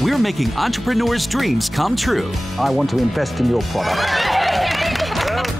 we're making entrepreneurs' dreams come true. I want to invest in your product.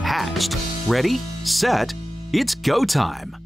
Hatched. Ready, set, it's go time.